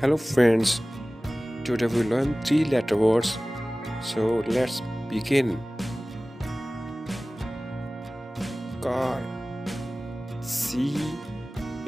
Hello friends, today we learn three letter words. So let's begin. Car. C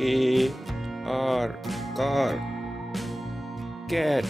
A R. Car. Cat.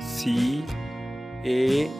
C A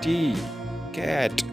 T. Cat.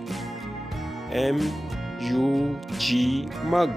M U G. Mug.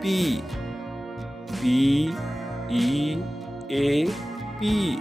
P. P E A P.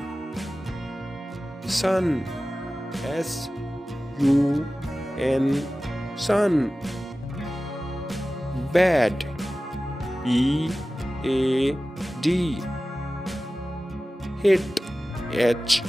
Sun. S U N Sun. Bad. E A D. Hit. H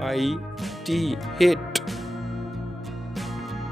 I T. Hit.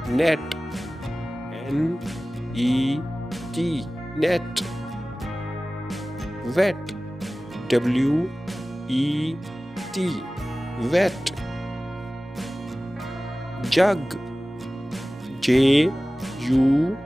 Net. N E T. Net. Wet W E T Wet. Jug. J U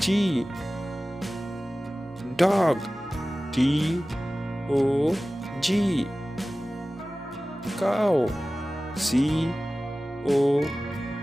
G. Dog. D O G. Cow. C O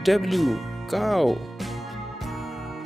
W. Cow.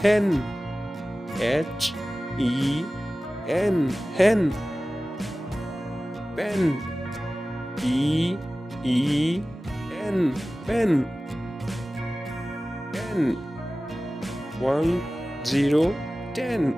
Hen. H E N. Hen pen E E N. Pen pen one zero ten